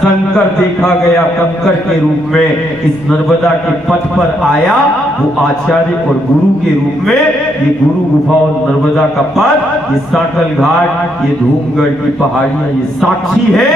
शंकर देखा गया कंकर के रूप में इस नर्मदा के पथ पर आया, वो आचार्य और गुरु के रूप में ये गुरु गुफा और नर्मदा का पथ, ये साकल घाट, ये धूमगढ़ की पहाड़ियाँ, ये साक्षी है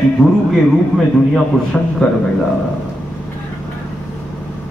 कि गुरु के रूप में दुनिया को शंकर मिला।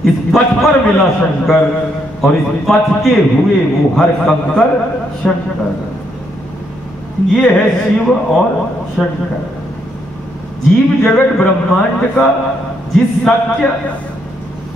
इस पथ पर मिला शंकर और इस पथ के हुए वो हर कंकर शंकर। ये है शिव और शंकर। जीव जगत ब्रह्मांड का जिस सत्य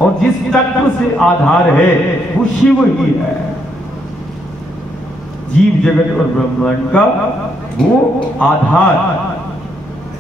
और जिस तत्व से आधार है, वो शिव ही है। जीव जगत और ब्रह्मांड का वो आधार,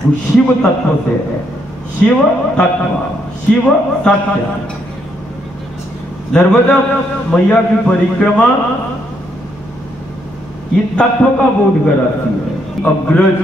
वो शिव तत्व से है। शिव तत्व, शिव सत्य। नर्मदा मैया की परिक्रमा, ये तत्व का बोध कराती है। अग्रज,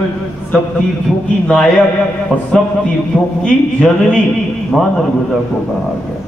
सब तीर्थों की नायक और सब तीर्थों की जननी माँ नर्मदा को कहा गया।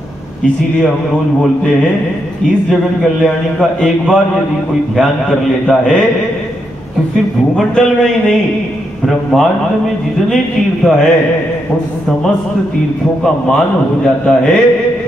इसीलिए हम रोज बोलते हैं कि इस जगत कल्याणी का एक बार यदि कोई ध्यान कर लेता है तो सिर्फ़ भूमंडल में ही नहीं, ब्रह्मांड में जितने तीर्थ है उस समस्त तीर्थों का मान हो जाता है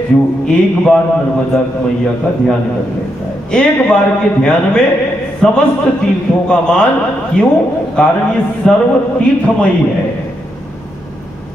जो एक बार नर्मदा मैया का ध्यान कर लेता है। एक बार के ध्यान में समस्त तीर्थों का मान क्यों? कारण ये सर्व तीर्थमयी है।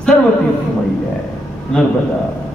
सर्व तीर्थमयी है नर्मदा।